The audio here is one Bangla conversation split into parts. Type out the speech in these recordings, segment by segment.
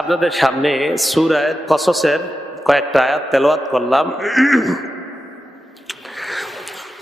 আপনাদের সামনে সুরায় কসসের কয়েকটা আয়াত তেলাওয়াত করলাম।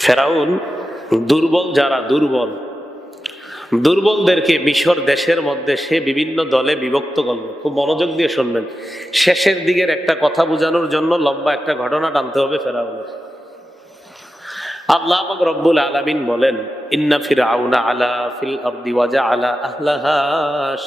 ফেরাউন দুর্বল, যারা দুর্বল, দুর্বলদেরকে মিশর দেশের মধ্যে সে বিভিন্ন দলে বিভক্ত করল। খুব মনোযোগ দিয়ে শুনবেন। শেষের দিকের একটা কথা বোঝানোর জন্য লম্বা একটা ঘটনা টানতে হবে ফেরাউনের। আল্লাহ রব্বুল আলামিন বলেন, ইন্না ফিরআউনা আলা ফিল আরদি ওয়া জাআলা আহলাহা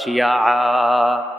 শিয়াআ।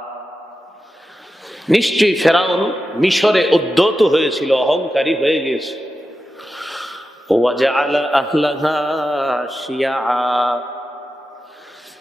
নিশ্চয়ই ফেরাউন মিশরে উদ্যত হয়েছিল, অহংকারী হয়ে গিয়েছে।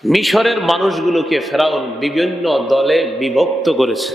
মিশরের মানুষগুলোকে ফেরাউন বিভিন্ন দলে বিভক্ত করেছে।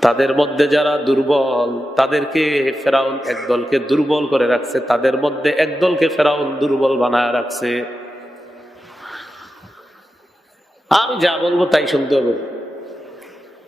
তাদের মধ্যে যারা দুর্বল, তাদেরকে ফেরাউন একদলকে দুর্বল করে রাখছে। তাদের মধ্যে একদলকে ফেরাউন দুর্বল বানায় রাখছে। আমি যা বলব তাই শুনতে হবে।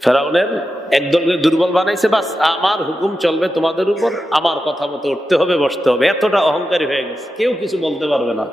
ফেরাউনের একদলকে দুর্বল বানাইছে, বাস আমার হুকুম চলবে তোমাদের উপর, আমার কথা মতো উঠতে হবে, বসতে হবে। এতটা অহংকারী হয়ে গেছে, কেউ কিছু বলতে পারবে না।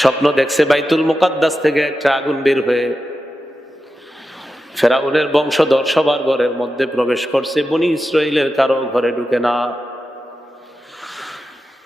স্বপ্ন দেখছে বাইতুল মুকাদ্দাস থেকে একটা আগুন বের হয়ে। ফেরাউনের বংশধর সবার ঘরের মধ্যে প্রবেশ করছে, বনি ইসরায়েলের কারও ঘরে ঢুকে না।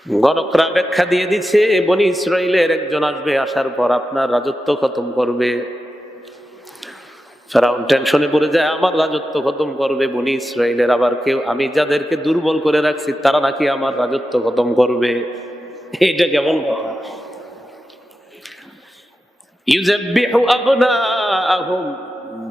গণকরা ব্যাখ্যা দিয়ে দিচ্ছে বনি ইসরায়েলের একজন আসবে, আসার পর আপনার রাজত্ব খতম করবে। ফেরাউন টেনশনে পড়ে যায়, আমার রাজত্ব খতম করবে বনি ইসরায়েলের আবার কেউ, আমি যাদেরকে দুর্বল করে রাখছি, তারা নাকি আমার রাজত্ব খতম করবে। এইটা কেমন কথা?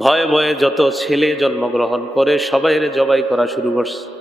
ভয়ে ভয়ে যত ছেলে জন্মগ্রহণ করে, সবাইরে জবাই করা শুরু করছে।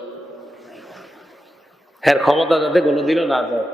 হ্যাঁ ক্ষমতা যাতে কোনোদিনও না যায়।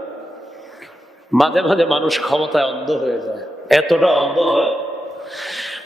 মাঝে মাঝে মানুষ ক্ষমতায় অন্ধ হয়ে যায়। এতটা অন্ধ হয়।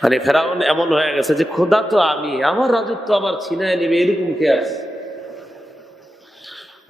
মানে ফেরাউন এমন হয়ে গেছে যে, খোদা তো আমি, আমার রাজত্ব আবার ছিনায় নিবে, এরকম কে আছে?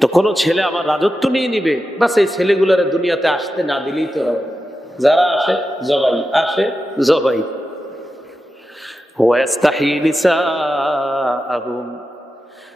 তো কোনো ছেলে আমার রাজত্ব নিয়ে নিবে বাস সেই ছেলেগুলার দুনিয়াতে আসতে না দিলেই তো হবে। যারা আসে, জবাই। আসে, জবাই।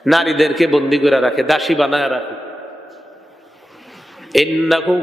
নারীদেরকে বন্দি করে রাখে, দাসী বানায় রাখে।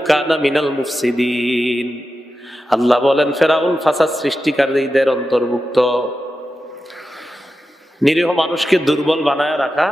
কানা আল্লাহ বলেন, ফেরাউন ফাসাদ সৃষ্টিকারীদের অন্তর্ভুক্ত। নিরীহ মানুষকে দুর্বল বানায় রাখা,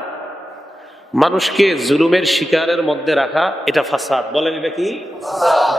মানুষকে জুলুমের শিকারের মধ্যে রাখা, এটা ফাসাদ। বলেন এটা কি?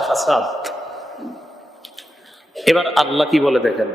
ফাসাদ। এবার আল্লাহ কি বলে দেখেন?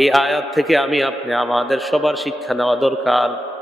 এই আয়াত থেকে আমি আপনি আমাদের সবার শিক্ষা নেওয়া দরকার।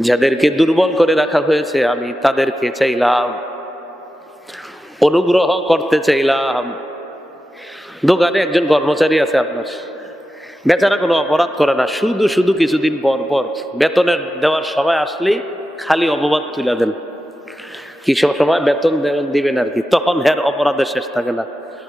যাদেরকে দুর্বল করে রাখা হয়েছে, আমি তাদেরকে চাইলাম। অনুগ্রহ করতে চাইলাম। দোকানে একজন কর্মচারী আছে আপনার। বেচারা কোনো অপরাধ করে না, শুধু শুধু কিছুদিন পর পর বেতনের দেওয়ার সময় আসলেই খালি অপবাদ তুলে দেন। কি সব সময় বেতন দেবেন দিবেন আর কি? তখন হ্যার অপরাধের শেষ থাকে না।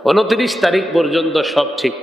উনত্রিশ তারিখ পর্যন্ত সব ঠিক।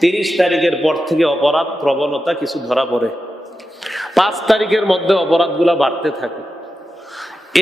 তিরিশ তারিখের পর থেকে অপরাধ, প্রবণতা কিছু ধরা পড়ে। পাঁচ তারিখের মধ্যে অপরাধগুলো বাড়তে থাকে।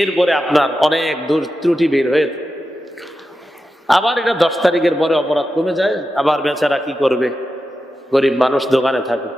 এরপরে আপনার অনেক দূর ত্রুটি বের হয়ে আবার এটা দশ তারিখের পরে অপরাধ কমে যায়। আবার বেচারা কি করবে? গরিব মানুষ দোকানে থাকে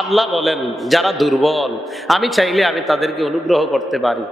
আল্লাহ বলেন, যারা দুর্বল, আমি চাইলে আমি তাদেরকে অনুগ্রহ করতে পারি।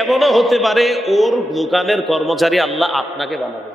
এমনও হতে পারে ওর দোকানের কর্মচারী আল্লাহ আপনাকে বানাবে।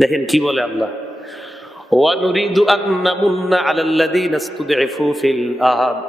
দেখেন কি বলে আল্লাহ? وَنُرِيدُ أَن نَّمُنَّ عَلَى الَّذِينَ اسْتُضْعِفُوا فِي الْأَرْضِ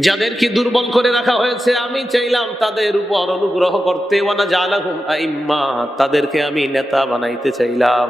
যাদেরকে দুর্বল করে রাখা হয়েছে আমি চাইলাম তাদের উপর অনুগ্রহ করতে ওয়ানা জালাহুম আইম্মা তাদেরকে আমি নেতা বানাইতে চাইলাম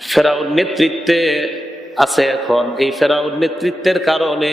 ফেরাউন নেতৃত্বে আছে এখন এই ফেরাউন নেতৃত্বের কারণে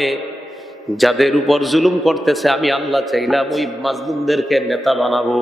যাদের উপর জুলুম করতেছে আমি আল্লাহ চাইলাম ওই মাজলুমদেরকে নেতা বানাবো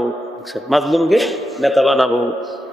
মাজলুমকে নেতা বানাবো ওয়ানাজআলাহুমুল ওয়ারিসিন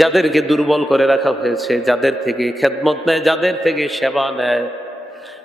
যাদেরকে দুর্বল করে রাখা হয়েছে, যাদের থেকে খেদমত নেয়, যাদের থেকে সেবা নেয়।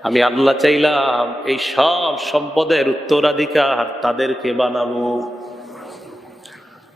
আমি আল্লাহ চাইলাম এই সব সম্পদের উত্তরাধিকার তাদেরকে বানাবো।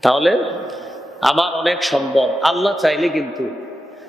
তাহলে আমার অনেক সম্পদ, আল্লাহ চাইলে কিন্তু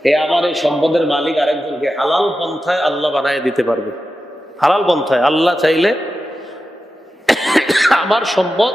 এ আমার এই সম্পদের মালিক আরেকজনকে হালাল পন্থায় আল্লাহ বানায় দিতে পারবে। হালাল পন্থায় আল্লাহ চাইলে আমার সম্পদ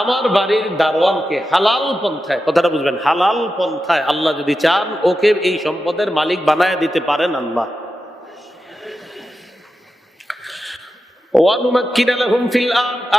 আমার বাড়ির দারোয়ানকে হালাল পন্থায়, কথাটা বুঝবেন, হালাল পন্থায় আল্লাহ যদি চান, ওকে এই সম্পদের মালিক বানায় দিতে পারেন আল্লাহ।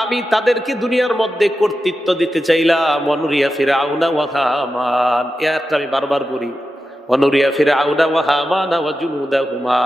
আমি তাদেরকে দুনিয়ার মধ্যে কর্তৃত্ব দিতে চাইলাম। অনুরিয়া ফিরাউনা ওয়া হামান এ আয়াতটা আমি বারবার পড়ি। অনুরিয়া ফিরাউনা ওয়া হামানা ওয়া জুনুদাহুমা,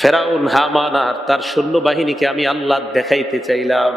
ফেরাউন, হামান আর তার সৈন্যবাহিনীকে আমি আল্লাহ দেখাইতে চাইলাম।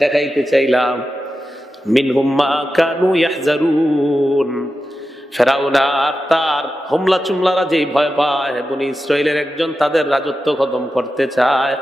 দেখাইতে চাইলাম। মিনহুম মা কানু তার হোমলা চুমলারা যেই ভয় পায় একজন তাদের রাজত্ব করতে চায়।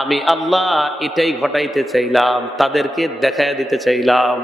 আমি আল্লাহ এটাই ঘটাইতে চাইলাম, তাদেরকে দেখাইয়া দিতে চাইলাম।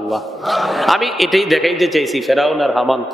আল্লাহ আমি এটাই দেখাইতে চাইছি, ফেরাউন আর হামান্ত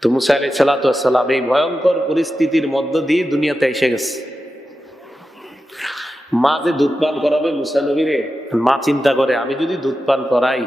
তো। মুসা সালাতাম এই ভয়ঙ্কর পরিস্থিতির মধ্য দিয়ে দুনিয়াতে এসে গেছে। মা যে দুধ পান করাবে মুসা নবীরে। মা চিন্তা করে, আমি যদি দুধ পান করাই,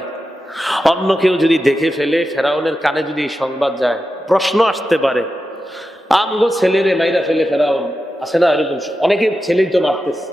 অন্য কেউ যদি দেখে ফেলে, ফেরাউনের কানে যদি এই সংবাদ যায়, প্রশ্ন আসতে পারে, আমগো ছেলেরে মাইরা ফেলে ফেরাউন, আছে না এরকম? অনেকে ছেলেই তো মারতেছে।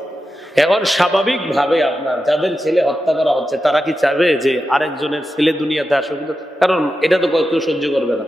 এখন স্বাভাবিক ভাবে আপনার যাদের ছেলে হত্যা করা হচ্ছে, তারা কি চাবে যে আরেকজনের ছেলে দুনিয়াতে আসুক? কারণ এটা তো কেউ সহ্য করবে না।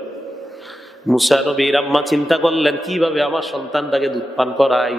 মুসা নবীর আম্মা চিন্তা করলেন, কীভাবে আমার সন্তানটাকে দুধ পান করাই?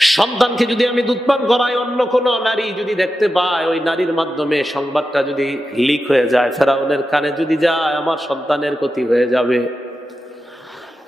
সন্তানকে যদি আমি দুধ পান করাই, অন্য কোনো নারী যদি দেখতে পায়, ওই নারীর মাধ্যমে সংবাদটা যদি লিক হয়ে যায়, ফেরাউনের কানে যদি যায়, আমার সন্তানের ক্ষতি হয়ে যাবে।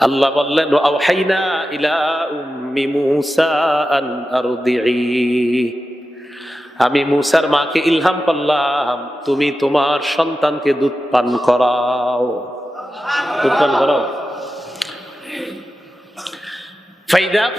আল্লাহ বললেন আওহাইনা ইলা উম্মি মুসা আন আমি মুসার মাকে ইলহাম করলাম, তুমি তোমার সন্তানকে দুধ পান করাও। দুধ পান করাও? ফাইদা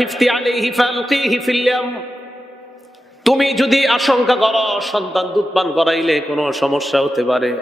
তুমি যদি আশঙ্কা করো, সন্তান দুধ পান করাইলে কোনো সমস্যা হতে পারে।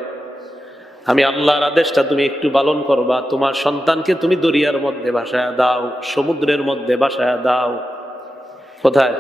আমি আল্লাহর আদেশটা তুমি একটু পালন করবা। তোমার সন্তানকে তুমি দরিয়ার মধ্যে ভাসায় দাও, সমুদ্রের মধ্যে ভাসায় দাও। কোথায়?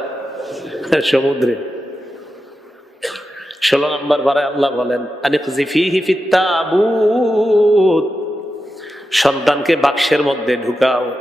সমুদ্রে। ষোলো নম্বর বারায় আল্লাহ বলেন সন্তানকে বাক্সের মধ্যে ঢুকাও।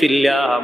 ফিল্লাম,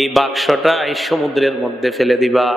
এই বাক্সটা এই সমুদ্রের মধ্যে ফেলে দিবা।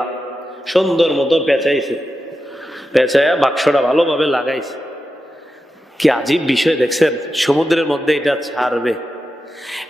সুন্দর মতো পেঁচাইছে। পেঁচায়া বাক্সটা ভালোভাবে লাগাইছে। কি আজীব বিষয় দেখছেন? সমুদ্রের মধ্যে এটা ছাড়বে।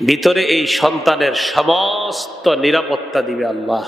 ভিতরে এই সন্তানের সমস্ত নিরাপত্তা দিবে আল্লাহ।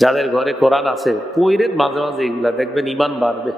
যাদের ঘরে কোরআন আছে পইরের মাঝে মাঝে এগুলা দেখবেন ইমান বাড়বে।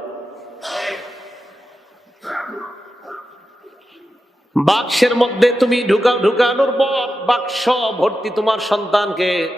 বাক্সের মধ্যে তুমি ঢুকা, ঢুকানোর পর বাক্স ভর্তি তোমার সন্তানকে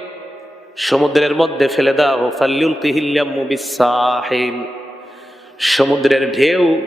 সমুদ্রের মধ্যে ফেলে দাও। ফাল্লুল কিহিল্লাম সমুদ্রের ঢেউ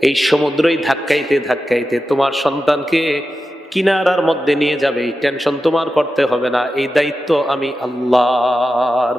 এই সমুদ্রই ধাক্কাইতে ধাক্কাইতে তোমার সন্তানকে কিনারার মধ্যে নিয়ে যাবে। এই টেনশন তোমার করতে হবে না। এই দায়িত্ব আমি আল্লাহর।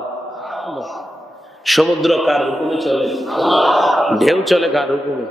সমুদ্র কার হুকুমে চলে? ঢেউ চলে কার হুকুমে?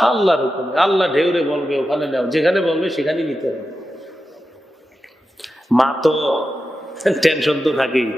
আল্লাহর হুকুমে। আল্লাহ ঢেউরে বলবে, ওখানে নাও। যেখানে বলবে, সেখানেই নিতে হবে। মা তো টেনশন তো থাকেই।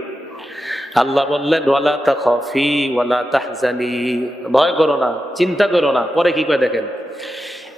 আল্লাহ বললেন, ওয়ালা তা খফি ওয়ালা তাহজানি। ভয় করো না, চিন্তা করো না। পরে কি করে দেখেন?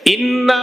ইন্না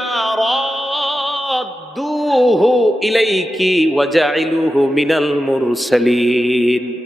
ইলাইকি ওয়াজাইলুহু মিনাল মুরসালিন।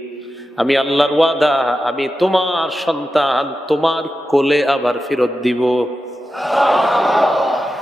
আমি আল্লাহর ওয়াদা, আমি তোমার সন্তান, তোমার কোলে আবার ফেরত দিব।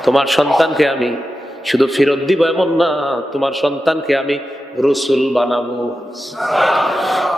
তোমার সন্তানকে আমি শুধু ফেরত দিব এমন না, তোমার সন্তানকে আমি রসুল বানাবো।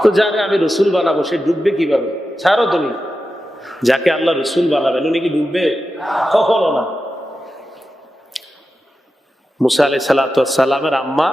তো যারে আমি রসুল বানাবো, সে ডুববে কীভাবে? ছাড়ো তুমি। যাকে আল্লাহ রসুল বানাবেন, উনি কি ডুববে? কখনো না। মুসা আলাই সালাতামের আম্মা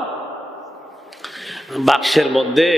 বাক্সের মধ্যে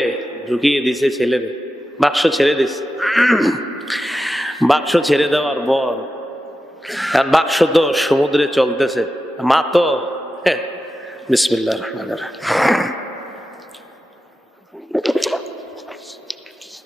ঢুকিয়ে দিছে ছেলেরে বাক্স ছেড়ে দিছে। বাক্স ছেড়ে দেওয়ার পর আর বাক্স তো সমুদ্রে চলতেছে। মা তো বিসমিল্লাহ রহমান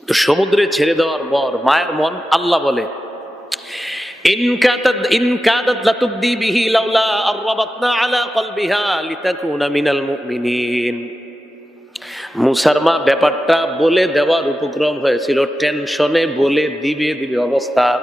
তো সমুদ্রে ছেড়ে দেওয়ার পর মায়ের মন আল্লাহ বলে, ইন কাতাদ ইন কাদাত লাতুবদি বিহি লাউলা আরবাতনা আলা কলবিহা লিতাকুনা মিনাল মুমিনিন মুসার মা ব্যাপারটা বলে দেওয়ার উপক্রম হয়েছিল। টেনশনে বলে দিবে দিবে অবস্থা।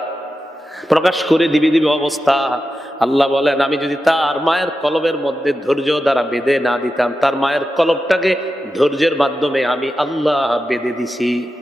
প্রকাশ করে দিবে দিবে অবস্থা। আল্লাহ বলেন, আমি যদি তার মায়ের কলবের মধ্যে ধৈর্য দ্বারা বেঁধে না দিতাম, তার মায়ের কলবটাকে ধৈর্যের মাধ্যমে আমি আল্লাহ বেঁধে দিছি।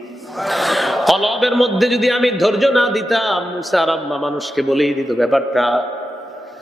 কলবের মধ্যে যদি আমি ধৈর্য না দিতাম, মুসার আম্মা মানুষকে বলেই দিত ব্যাপারটা।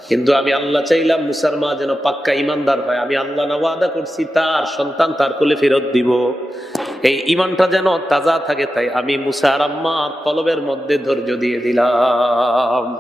কিন্তু আমি আল্লাহ চাইলাম মুসার মা যেন পাক্কা ইমানদার হয়। আমি আল্লাহ না ওয়াদা করছি, তার সন্তান তার কোলে ফেরত দিব। এই ইমানটা যেন তাজা থাকে, তাই আমি মুসার আম্মার কলবের মধ্যে ধৈর্য দিয়ে দিলাম।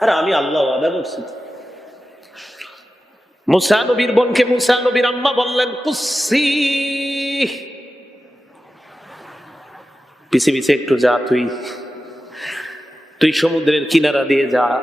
আর আমি আল্লাহ ওয়াদা করছি। মুসা নবীর বোনকে মুসা নবীর আম্মা বললেন, কুসি। পিছে পিছে একটু যা, তুই। তুই সমুদ্রের কিনারা দিয়ে যা।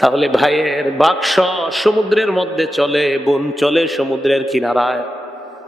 তাহলে ভাইয়ের বাক্স সমুদ্রের মধ্যে চলে, বোন চলে সমুদ্রের কিনারায়।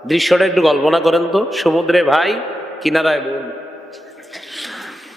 দৃশ্যটা একটু কল্পনা করেন তো, সমুদ্রে ভাই, কিনারায় বোন।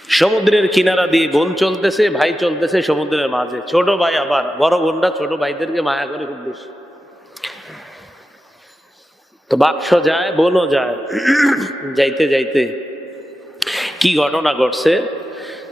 সমুদ্রের কিনারা দিয়ে বোন চলতেছে, ভাই চলতেছে সমুদ্রের মাঝে। ছোট ভাই আবার, বড় বোনরা ছোট ভাইদেরকে মায়া করে খুব বেশি। তো বাক্স যায়, বোনও যায়। যাইতে যাইতে কি ঘটনা ঘটছে?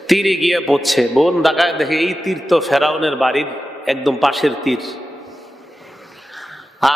তীরে গিয়ে পড়ছে বোন ডাকায় দেখে এই তীর তো ফেরাউনের বাড়ির একদম পাশের তীর।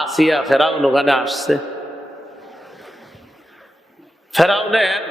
আসিয়া ফেরাউন ওখানে আসছে। ফেরাউনের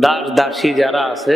দাস, দাসী যারা আছে,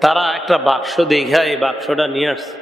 তারা একটা বাক্স দেখা এই বাক্সটা নিয়ে আসছে।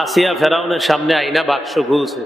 আসিয়া ফেরাউনের সামনে আইনা বাক্স খুলছে।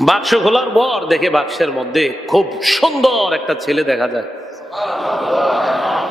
বাক্স খোলার পর দেখে বাক্সের মধ্যে খুব সুন্দর একটা ছেলে দেখা যায়।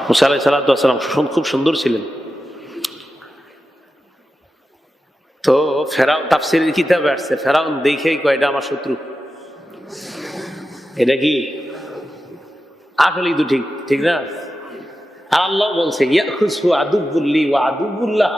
মুসা আলাই খুব সুন্দর ছিলেন। তো ফেরাও তাফসিরের কিতাবে আসছে, ফেরাউন দেখেই কয়টা আমার শত্রু? এটা কি? আসলেই তো ঠিক ঠিক না? আর আল্লাহ বলছে আদুবুল্লি ওয়া আদুবুল্লাহ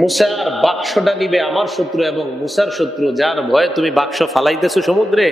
মুসার বাক্সটা নিবে আমার শত্রু এবং মুসার শত্রু, যার ভয়ে তুমি বাক্স ফালাইতেছো সমুদ্রে,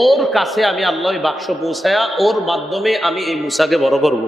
ওর কাছে আমি আল্লাহ বাক্স পৌঁছায়া ওর মাধ্যমে আমি এই মুসাকে বড় করব।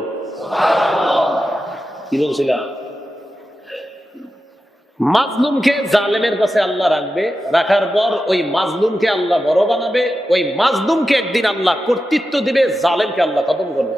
মাজলুমকে জালেমের কাছে আল্লাহ রাখবে, রাখার পর ওই মাজলুমকে আল্লাহ বড় বানাবে, ওই মাজলুমকে একদিন আল্লাহ কর্তৃত্ব দিবে, জালেমকে আল্লাহ খতম করবে।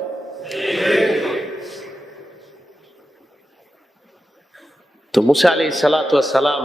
তো মুসা আলী সালাম,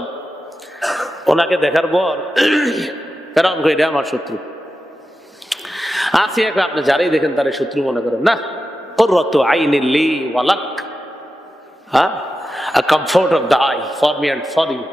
ওনাকে দেখার পর ফেরাউন কইরা আমার শত্রু আসি এখন আপনি যারাই দেখেন তারা শত্রু মনে করেন। না করত আইনিল্লি ওয়ালাক হ্যাঁ? Comfort of the eye for me for you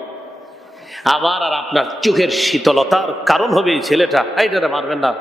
আমার আর আপনার চোখের শীতলতার কারণ হবে এই ছেলেটা। এইটা মারবেন না।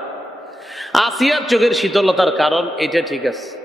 আসিয়ার চোখের শীতলতার কারণ এটা ঠিক আছে।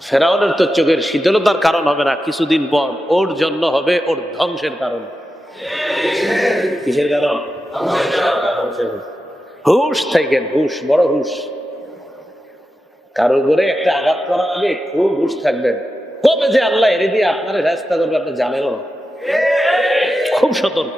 ফেরাউনের তো চোখের শীতলতার কারণ হবে না, কিছুদিন পর। ওর জন্য হবে ওর ধ্বংসের কারণ। কিসের কারণ? হুশ থাকেন, হুশ, বড় হুশ। কারও করে একটা আঘাত করার আগে খুব হুশ থাকবেন। কবে যে আল্লাহ এনে দিয়ে আপনার রাস্তা করবে আপনি জানেন না। খুব সতর্ক।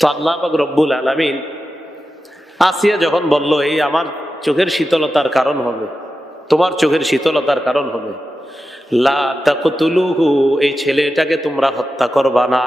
তো আল্লাহ রব্বুল আলমিন আসিয়া যখন বলল, এই আমার চোখের শীতলতার কারণ হবে, তোমার চোখের শীতলতার কারণ হবে। লা এই ছেলেটাকে তোমরা হত্যা করবা না।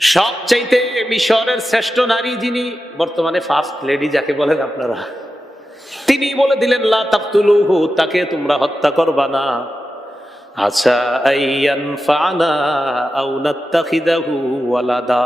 সবচাইতে মিশরের শ্রেষ্ঠ নারী যিনি, বর্তমানে ফার্স্ট লেডি যাকে বলেন আপনারা তিনি বলে দিলেন, লা তাকে তোমরা হত্যা করবা না। আচ্ছা আইয়ান ফানা আও নাত্তাখিদাহু ওয়ালাদা।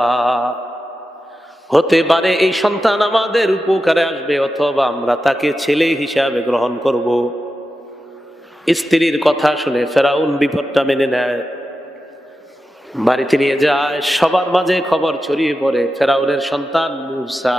হতে পারে এই সন্তান আমাদের উপকারে আসবে, অথবা আমরা তাকে ছেলে হিসাবে গ্রহণ করব। স্ত্রীর কথা শুনে ফেরাউন বিপদটা মেনে নেয়। বাড়িতে নিয়ে যায়, সবার মাঝে খবর ছড়িয়ে পড়ে, ফেরাউনের সন্তান মুসা।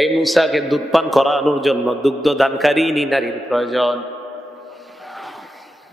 এই মুসাকে দুধ পান করানোর জন্য দুগ্ধ দানকারী নারীর প্রয়োজন।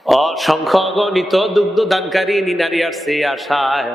অসংখ্য অগণিত দুগ্ধ দানকারী নারী আসছে আশায়।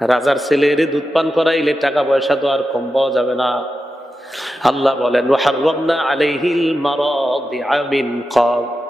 রাজার ছেলের দুধ পান করাইলে টাকা পয়সা তো আর কম পাওয়া যাবে না। আল্লাহ বলেন আলাইহিল মারাদি আমিন কব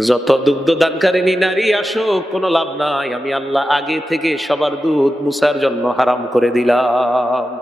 যত দুগ্ধ দানকারিনী নারী আসো, কোনো লাভ নাই। আমি আল্লাহ আগে থেকে সবার দুধ মুসার জন্য হারাম করে দিলাম।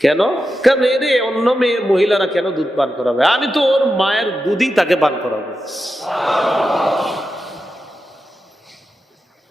কেন? কেন এরে অন্য মেয়ে মহিলারা কেন দুধ পান করাবে? আমি তো ওর মায়ের দুধই তাকে পান করাবো।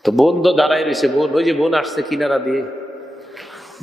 তো বোন তো দাঁড়াই রয়েছে। বোন, ওই যে বোন আসছে কিনারা দিয়ে।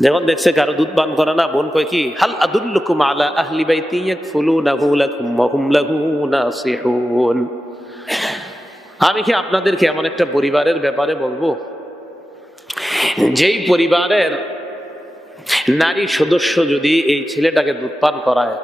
যখন দেখছে কারও দুধ পান করে না, বোন কয় কি, হাল আদুল্লুকুম আলা আহলি বাইতি ইয়াকফুলুনাহু লাকুম ওয়া হুম লাহু নাসিহুন। আমি কি আপনাদেরকে এমন একটা পরিবারের ব্যাপারে বলব? যেই পরিবারের নারী সদস্য যদি এই ছেলেটাকে দুধ পান করায়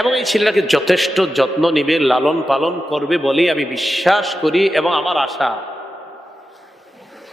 এবং এই ছেলেটাকে যথেষ্ট যত্ন নিবে, লালন পালন করবে বলেই আমি বিশ্বাস করি এবং আমার আশা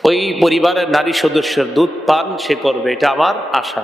ওই পরিবারের নারী সদস্যের দুধ পান, সে করবে, এটা আমার আশা।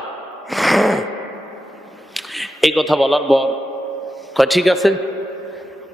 এই কথা বলার পর ঠিক আছে।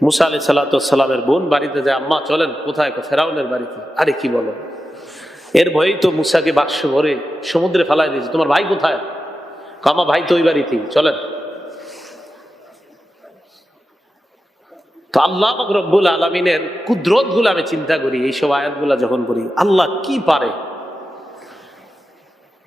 মুসা আলি সাল্লাতামের বোন বাড়িতে যায়, আম্মা, চলেন, কোথায়? ফেরাউনের বাড়িতে। আরে, কি বলো? এর ভয়েই তো মুসাকে বাক্স ভরে সমুদ্রে ফেলাই দিয়েছে, তোমার ভাই কোথায়? কামা ভাই তো ওই বাড়িতেই, চলেন। তো আল্লাহ রব্বুল আলমিনের কুদরতগুলো আমি চিন্তা করি, এইসব আয়াতগুলা যখন করি আল্লাহ কি পারে?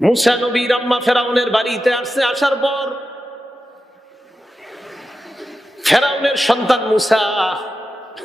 মুসা নবীর আম্মা ফেরাউনের বাড়িতে আসছে, আসার পর ফেরাউনের সন্তান মুসা।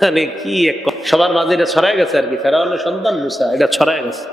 মানে কি এক সবার মাঝে এটা ছড়াই গেছে আর কি, ফেরাউনের সন্তান মুসা, এটা ছড়াই গেছে।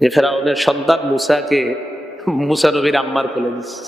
যে ফেরাউনের সন্তান মুসাকে মুসা নবীর আম্মার কোলে দিচ্ছে।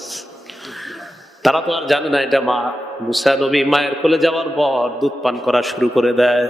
তারা তো আর জানে না, এটা মা মুসা নবী মায়ের কোলে যাওয়ার পর দুধ পান করা শুরু করে দেয়।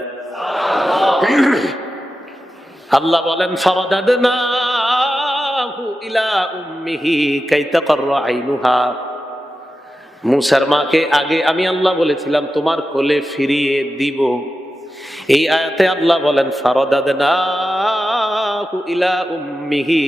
আল্লাহ বলেন, ফারাদাদনাহু ইলা উম্মিহি কাইতা কররা আইনুহা। মুসার মাকে আগে আমি আল্লাহ বলেছিলাম, তোমার কোলে ফিরিয়ে দিব। এই আয়াতে আল্লাহ বলেন, ফারাদাদনাহু ইলা উম্মিহি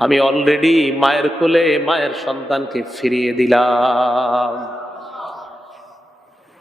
আমি অলরেডি মায়ের কোলে মায়ের সন্তানকে ফিরিয়ে দিলাম।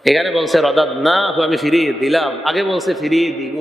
এখানে বলছে, রদাদ না আমি ফিরিয়ে দিলাম। আগে বলছে, ফিরিয়ে দিব।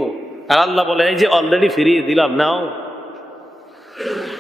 আর আল্লাহ বলে, এই যে অলরেডি ফিরিয়ে দিলাম, নাও।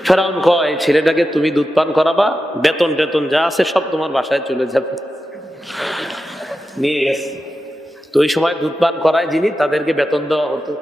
ফেরাউন কয়, ছেলেটাকে তুমি দুধ পান করাবা, বেতন টেতন যা আছে সব তোমার বাসায় চলে যাবে। নিয়ে গেছে। তো ওই সময় দুধ পান করায় যিনি, তাদেরকে বেতন দেওয়া হতো।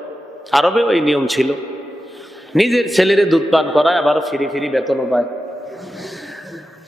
আরবে ওই নিয়ম ছিল। নিজের ছেলেরে দুধ পান করায় আবার ফিরি ফিরি বেতনও পায়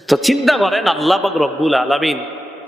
তো চিন্তা করেন আল্লাহ পাক রব্বুল আলমিন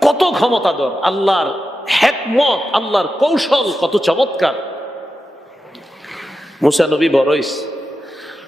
কত ক্ষমতাধর আল্লাহর হ্যাকমত আল্লাহর কৌশল কত চমৎকার মুসা নবী বড়ইস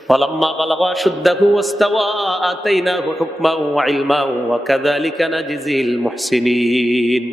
ولما بلغ أشده واستوى آتيناه حكما وعلما وكذلك نجزي المحسنين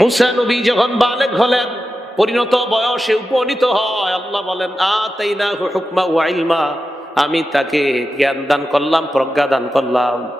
মুসা নবী যখন বালেক হলেন পরিণত বয়সে উপনীত হয়। আল্লাহ বলেন আতাইনা হুকমা ওয়া ইলমা। আমি তাকে জ্ঞান দান করলাম, প্রজ্ঞা দান করলাম।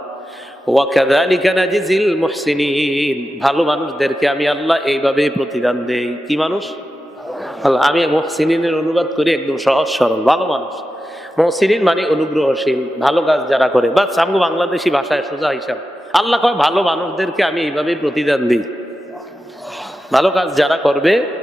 ভালো মানুষদেরকে আমি আল্লাহ এইভাবে প্রতিদান দেই। কি মানুষ? আমি মুহসিনিনের অনুবাদ করি একদম সহজ সরল, ভালো মানুষ। মুহসিনিন মানে অনুগ্রহশীল, ভালো কাজ যারা করে। বা আমগো বাংলাদেশি ভাষায় সোজা হিসাব। আল্লাহ কয়, ভালো মানুষদেরকে আমি এইভাবে প্রতিদান দিই। ভালো কাজ যারা করবে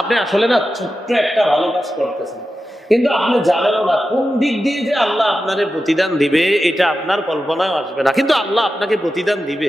আপনি আসলে না ছোট্ট একটা ভালো কাজ করতেছেন। কিন্তু আপনি জানেনও না কোন দিক দিয়ে যে আল্লাহ আপনারে প্রতিদান দিবে, এটা আপনার কল্পনায় আসবে না। কিন্তু আল্লাহ আপনাকে প্রতিদান দিবে।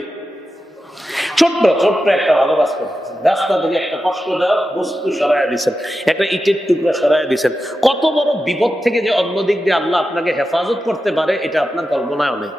ছোট্ট ছোট্ট একটা ভালো কাজ করতেছেন। রাস্তা থেকে একটা কষ্ট দেওয়া বস্তু সরাইয়া দিচ্ছেন একটা ইটের টুকরা সরাইয়া দিচ্ছেন কত বড় বিপদ থেকে যে অন্য দিক দিয়ে আল্লাহ আপনাকে হেফাজত করতে পারে, এটা আপনার কল্পনায় নেই।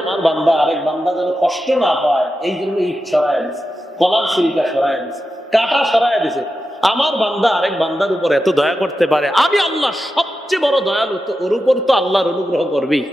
আমার বান্দা, আরেক বান্দা যেন কষ্ট না পায়, এই জন্য ইট সরাই দিছে, কলার সিরিকা সরাই দিছে, কাটা সরাই দিছে। আমার বান্দা আরেক বান্দার উপর এত দয়া করতে পারে, আমি আল্লাহ সবচেয়ে বড় দয়ালু, তো ওর উপর তো আল্লাহর অনুগ্রহ করবেই।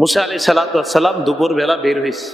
মুসা আলী সালাম দুপুর বেলা বের হয়েছে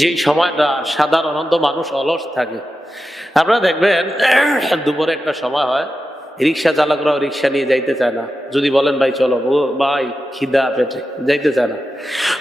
যেই সময়টা সাধারণত মানুষ অলস থাকে। আপনারা দেখবেন, দুপুরে একটা সময় হয় রিক্সা চালকরাও রিক্সা নিয়ে যাইতে চায় না। যদি বলেন, ভাই, চলো। ও, ভাই, খিদা পেটে। যাইতে চায় না।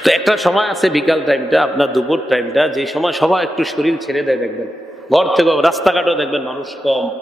তো একটা সময় আছে বিকাল টাইমটা আপনার দুপুর টাইমটা যে সময় সবাই একটু শরীর ছেড়ে দেয় দেখবেন। ঘর থেকে রাস্তাঘাটেও দেখবেন মানুষ কম।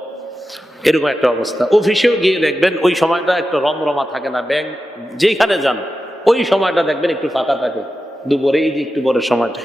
এরকম একটা অবস্থা। অফিসেও গিয়ে দেখবেন, ওই সময়টা একটু রমরমা থাকে না। ব্যাংক যেখানে যান, ওই সময়টা দেখবেন একটু ফাঁকা থাকে। দুপুরে এই যে একটু পরের সময়টা।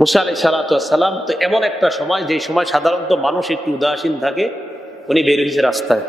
মুসা আলাই সালাতাম তো এমন একটা সময়, যে সময় সাধারণত মানুষ একটু উদাসীন থাকে। উনি বের হয়েছে রাস্তায়।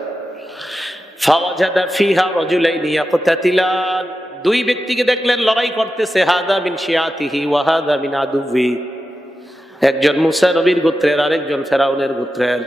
ফাওয়াজাদা ফিহা রাজুলাইনি ইয়াকতাতিলান। দুই ব্যক্তিকে দেখলেন, লড়াই করতেছে। হাদা মিন শিয়াতিহি ওয়া হাদা মিন আদুবি একজন মুসা নবীর গোত্রের, আরেকজন ফেরাউনের গোত্রের।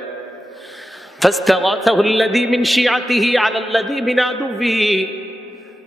মিন শিয়াতিহি আলা আল্লাযী আদুবি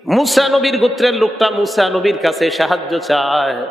মুসা নবীর গোত্রের লোকটা মুসা নবীর কাছে সাহায্য চায়।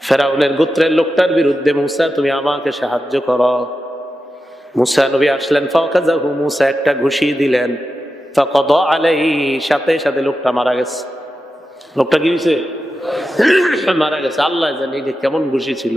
ফেরাউনের গোত্রের লোকটার বিরুদ্ধে, মুসা, তুমি আমাকে সাহায্য করো। মুসা নবী আসলেন ফাওকাজাহু মুসা একটা ঘুষি দিলেন। ফাকাদ আলাই সাথে সাথে লোকটা মারা গেছে। লোকটা কি হয়েছে মারা গেছে। আল্লাহ জানি যে কেমন ঘুষি ছিল।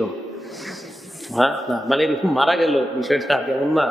হ্যাঁ না মানে এরকম মারা গেল বিষয়টা, কেমন না?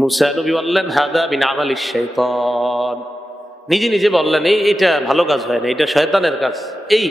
মুসা নবী বললেন, হাদা বিন আমালিশ শৈতান নিজে নিজে বললেন, এই এটা ভালো কাজ হয় না, এটা শয়তানের কাজ। এই,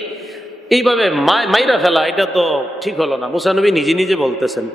এইভাবে মাইরা ফেলা, এটা তো ঠিক হলো না। মুসা নবী নিজে নিজে বলতেছেন।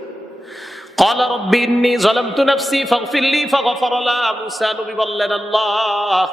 قال رب إني ظلمت نفسي فاغفر لي فغفر له মুসা নবী বললেন আল্লাহ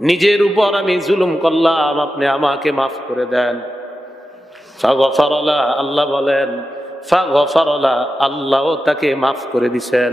নিজের উপর আমি জুলুম করলাম আপনি আমাকে মাফ করে দেন ফাগফার লা, আল্লাহ বলেন ফাগফার লা, আল্লাহও তাকে মাফ করে দিছেন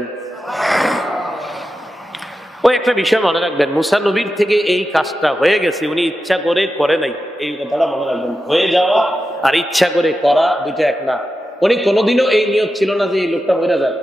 ওই একটা বিষয় মনে রাখবেন মুসা নবীর থেকে এই কাজটা হয়ে গেছে উনি ইচ্ছা করে করে নাই এই কথাটা মনে রাখবেন হয়ে যাওয়া আর ইচ্ছা করে করা দুইটা এক না উনি কোনোদিনও এই নিয়ত ছিল না যে এই লোকটা মরে যাক।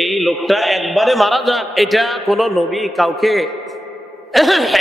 এই লোকটা একবারে মারা যাক, এটা কোনো নবী কাউকে,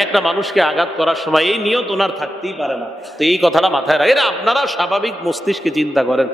একটা মানুষকে আঘাত করার সময় এই নিয়ত ওনার থাকতেই পারে না। তো এই কথাটা মাথায় এটা আপনারা স্বাভাবিক মস্তিষ্কে চিন্তা করেন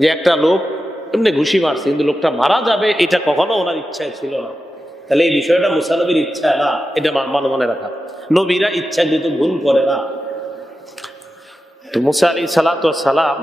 যে একটা লোক এমনি ঘুষি মারছে, কিন্তু লোকটা মারা যাবে, এটা কখনো ওনার ইচ্ছায় ছিল না। তাহলে এই বিষয়টা মুসানবীর ইচ্ছা না, এটা মনে মনে রাখা। নবীরা ইচ্ছা কিন্তু ভুল করে না। তো মুসা আলী সালাম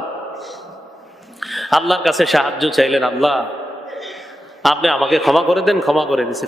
আল্লাহর কাছে সাহায্য চাইলেন, আল্লাহ, আপনি আমাকে ক্ষমা করে দেন, ক্ষমা করে দিছে।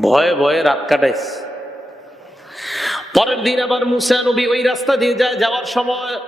ভয়ে ভয়ে রাত কাটাইছে। পরের দিন আবার মুসা নবী ওই রাস্তা দিয়ে যায়, যাওয়ার সময়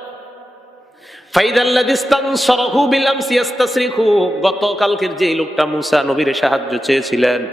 যে লোকটা মুসা নবীর সাহায্য চেয়েছিলেন,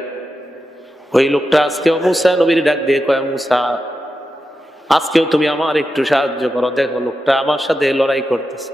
ওই লোকটা আজকেও মুসা নবীর ডাক দিয়ে কয়, মুসা আজকেও তুমি আমার একটু সাহায্য করো দেখো লোকটা আমার সাথে লড়াই করতেছে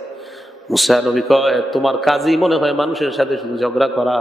মুসা নবী কয় তোমার কাজই মনে হয় মানুষের সাথে শুধু ঝগড়া করা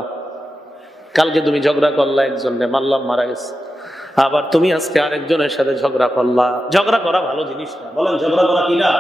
কালকে তুমি ঝগড়া করলা একজনে মারলাম মারা গেছে আবার তুমি আজকে আরেকজনের সাথে ঝগড়া করলা ঝগড়া করা ভালো জিনিস না বলেন ঝগড়া করা কি না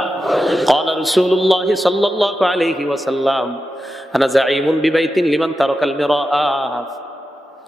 قال رسول الله صلى الله عليه وسلم انا زعيم ببيت لمن ترك المراء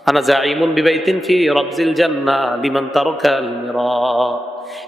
আনা জাইমুন বিবাইতিন ফি রবজিল জান্না লিমান তারকাল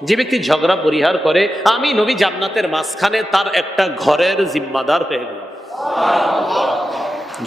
যে ব্যক্তি ঝগড়া পরিহার করে, আমি নবী জান্নাতের মাঝখানে তার একটা ঘরের জিম্মাদার হয়ে গেল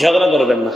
ঝগড়া করবেন না।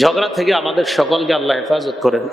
ঝগড়া থেকে আমাদের সকলকে আল্লাহ হেফাজত করেন।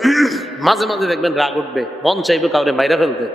মাঝে মাঝে দেখবেন রাগ উঠবে, মন চাইবে কাউরে মাইরা ফেলতে।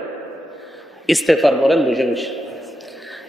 ইস্তেফার করেন বসে বসে।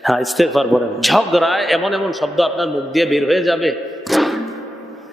হ্যাঁ ইস্তেফার করেন ঝগড়া এমন এমন শব্দ আপনার মুখ দিয়ে বের হয়ে যাবে।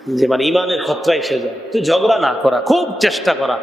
যে মানে ইমানের খতরা এসে যায়। তুই ঝগড়া না করা, খুব চেষ্টা করা।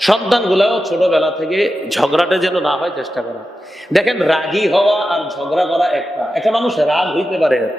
সন্তান গুলাও ছোটবেলা থেকে ঝগড়াটা যেন না হয়, চেষ্টা করা। দেখেন, রাগী হওয়া আর ঝগড়া করা একটা। একটা মানুষ রাগ হইতে পারে।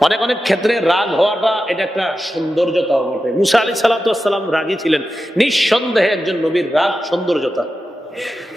অনেক অনেক ক্ষেত্রে রাগ হওয়াটা এটা একটা সৌন্দর্যতাও বটে। মুসা আলী সালাতাম রাগী ছিলেন। নিঃসন্দেহে একজন নবীর রাগ সৌন্দর্যতা।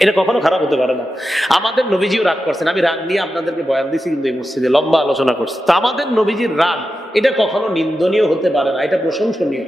এটা কখনো খারাপ হতে পারে না। আমাদের নবীজিও রাগ করছেন। আমি রাগ নিয়ে আপনাদেরকে বয়ান দিছি কিন্তু এই মসজিদে লম্বা আলোচনা করছি। তো আমাদের নবীজির রাগ, এটা কখনো নিন্দনীয় হতে পারে না। এটা প্রশংসনীয়।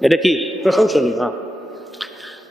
এটা কি? প্রশংসনীয় হ্যাঁ।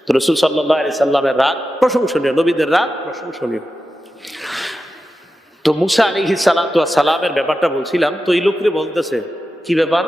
তো রসুল সাল্লাহ আলি সাল্লামের রাগ প্রশংসনীয়, নবীদের রাগ প্রশংসনীয়। তো মুসা আলিহি সালামের ব্যাপারটা বলছিলাম, তো এই লোকরে বলতেছে, কি ব্যাপার?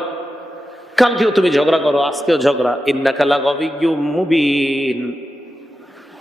কালকেও তুমি ঝগড়া করো, আজকেও ঝগড়া। ইন্নাকালা গবিজ্ঞ মুবিন।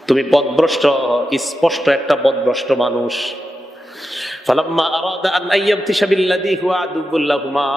তুমি পদভ্রষ্ট স্পষ্ট একটা পদভ্রষ্ট মানুষ। ফালাম্মা আরাদা আন আইয়াবতিশা বিল্লাযী হুয়া আদুউল লাহুমা।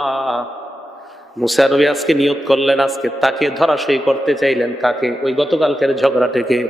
মুসা নবী আজকে নিয়ত করলেন আজকে তাকে ধরাশয়ী করতে চাইলেন কাকে? ওই গতকালকের ঝগড়াটাকে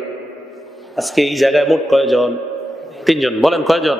আজকে এই জায়গায় মোট কয়জন? তিনজন। বলেন কয়জন?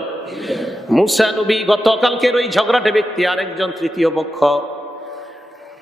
মুসা নবী গতকালকের ওই ঝগড়াটে ব্যক্তি আরেকজন তৃতীয় পক্ষ।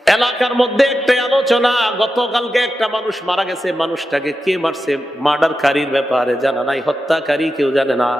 এলাকার মধ্যে একটা আলোচনা, গতকালকে একটা মানুষ মারা গেছে, মানুষটাকে কে মারছে? মার্ডারকারীর ব্যাপারে জানা নাই, হত্যাকারী কেউ জানে না।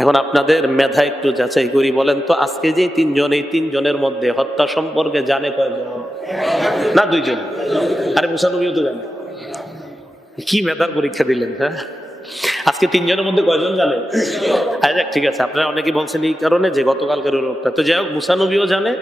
এখন আপনাদের মেধা একটু যাচাই করি বলেন তো, আজকে যে তিনজন, এই তিনজনের মধ্যে হত্যা সম্পর্কে জানে কয়জন? না, দুইজন। আরে মুসানবীও তো জানে। কি মেধার পরীক্ষা দিলেন হ্যাঁ? আজকে তিনজনের মধ্যে কয়জন জানে? আচ্ছা ঠিক আছে, আপনারা অনেকে বলছেন এই কারণে যে গতকালকার তো যাই হোক মুসানবীও জানে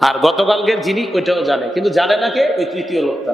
আর গতকালকে যিনি, ওইটাও জানে। কিন্তু জানে না কে? ওই তৃতীয় লোকটা।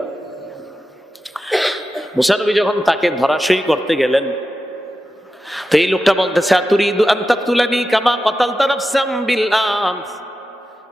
মুসানবী যখন তাকে ধরাশয়ী করতে গেলেন, তো এই লোকটা বলতেছে, "আতুরিদু আন তাকতুলানি কামা কাতালতা নাফসাম বিল আমস?"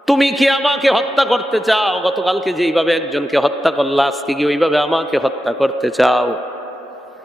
তুমি কি আমাকে হত্যা করতে চাও? গতকালকে যেইভাবে একজনকে হত্যা করলা, আজকে কি ওইভাবে আমাকে হত্যা করতে চাও?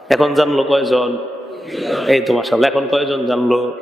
এখন জানলো কয়জন? এই তো মাসাল এখন কয়জন জানলো?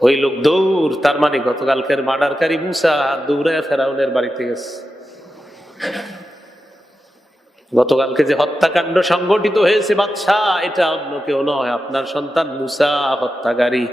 ওই লোক দৌড় তার মানে গতকালকের মার্ডারকারী মুসা দৌড়ে ফেরাউনের বাড়িতে গেছে। গতকালকে যে হত্যাকাণ্ড সংগঠিত হয়েছে বাচ্চা এটা অন্য কেউ নয়, আপনার সন্তান মুসা হত্যাকারী।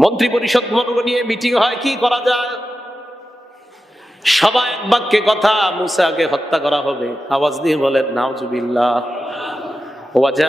মন্ত্রী পরিষদ নিয়ে মিটিং হয়, কি করা যায়? সবাই এক বাক্যে কথা, মুসাকে হত্যা করা হবে। আওয়াজ দিয়ে বলেন, নাউজুবিল্লাহ। ওয়াজা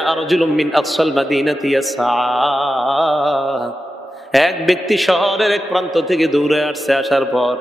এক ব্যক্তি শহরের এক প্রান্ত থেকে দৌড়ে আসছে, আসার পর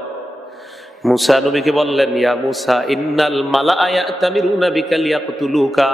মুসা নবীকে বললেন, ইয়া মুসা, ইন্নাল মালাআ ইয়াতামিরুনা বিকা লিয়াকতুলুকা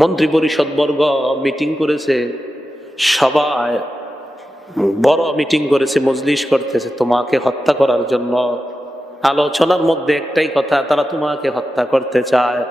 মন্ত্রী পরিষদ বর্গ মিটিং করেছে, সবাই বড় মিটিং করেছে, মজলিস করতেছে, তোমাকে হত্যা করার জন্য। আলোচনার মধ্যে একটাই কথা, তারা তোমাকে হত্যা করতে চায়।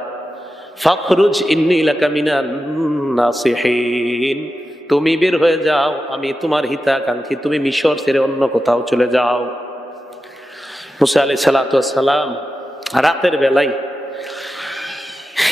ফখরুজ ইন্নি তুমি বের হয়ে যাও, আমি তোমার হিতাকাঙ্ক্ষী, তুমি মিশর ছেড়ে অন্য কোথাও চলে যাও। মুসা আলাই সালাম রাতের বেলায়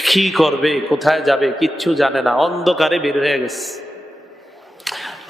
কি করবে, কোথায় যাবে, কিচ্ছু জানে না, অন্ধকারে বের হয়ে গেছে।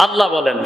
আল্লাহ বলেন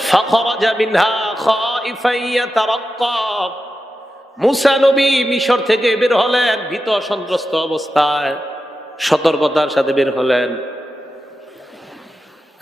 মুসা নবী মিশর থেকে বের হলেন, ভীত সন্ত্রস্ত অবস্থায়। সতর্কতার সাথে বের হলেন।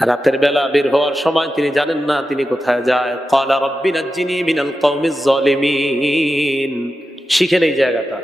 রাতের বেলা বের হওয়ার সময় তিনি জানেন না তিনি কোথায় যায়। কলা রব্বি নাজ্জিনি মিনাল কওমিজ জালিমিন শিখেন এই জায়গাটা।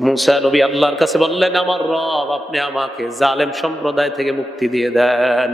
মুসা নবী আল্লাহর কাছে বললেন, আমার রব, আপনি আমাকে জালেম সম্প্রদায় থেকে মুক্তি দিয়ে দেন।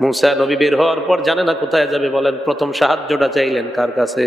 মুসা নবী বের হওয়ার পর জানে না কোথায় যাবে বলেন, প্রথম সাহায্যটা চাইলেন কার কাছে?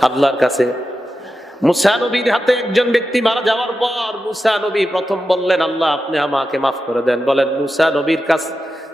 আল্লাহর কাছে। মুসা নবীর হাতে একজন ব্যক্তি মারা যাওয়ার পর মুসা নবী প্রথম বললেন, আল্লাহ, আপনি আমাকে মাফ করে দেন। বলেন, মুসা নবীর কাছ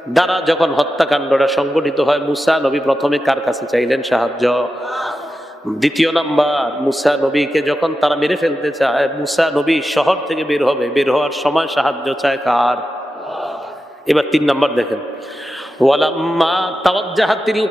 দ্বারা যখন হত্যাকাণ্ডটা সংগঠিত হয়, মুসা নবী প্রথমে কার কাছে চাইলেন সাহায্য? দ্বিতীয় নাম্বার, মুসা নবীকে যখন তারা মেরে ফেলতে চায়, মুসা নবী শহর থেকে বের হবে। বের হওয়ার সময় সাহায্য চায় কার? এবার তিন নাম্বার দেখেন। ওয়ালাম্মা তাওয়াজ্জাহাতিল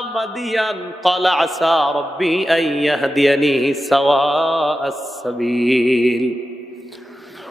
মাদিয়ান ক্বালা আসা রাব্বি আন ইয়াহদিয়ানি সাওয়াআস সাবিল।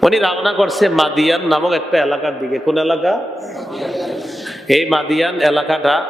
উনি রওনা করছে মাদিয়ান নামক একটা এলাকার দিকে। কোন এলাকা? এই মাদিয়ান এলাকাটা,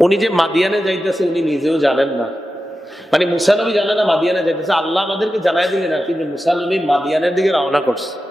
উনি যে মাদিয়ানে যাইতেছে উনি নিজেও জানেন না। মানে মুসানবী জানে না মাদিয়ানে যাইতেছে। আল্লাহ আমাদেরকে জানাই দিলেন আর কি যে মুসানবী মাদিয়ানের দিকে রওনা করছে।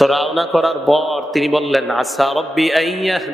তো রওনা করার পর তিনি বললেন আসা রব্বি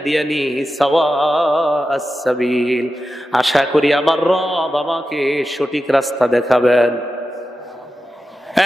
দিয়ানি সাবিল। আশা করি আমার রব আমাকে সঠিক রাস্তা দেখাবেন।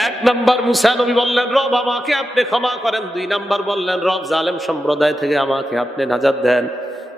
এক নাম্বার মুসা নবী বললেন, রব আমাকে আপনি ক্ষমা করেন। দুই নাম্বার বললেন, রব জালেম সম্প্রদায় থেকে আমাকে আপনি নাজাদ দেন।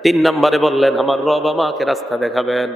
তিন নাম্বারে বললেন, আমার রব আমাকে রাস্তা দেখাবেন।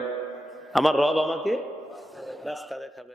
আমার রব আমাকে রাস্তা দেখাবেন।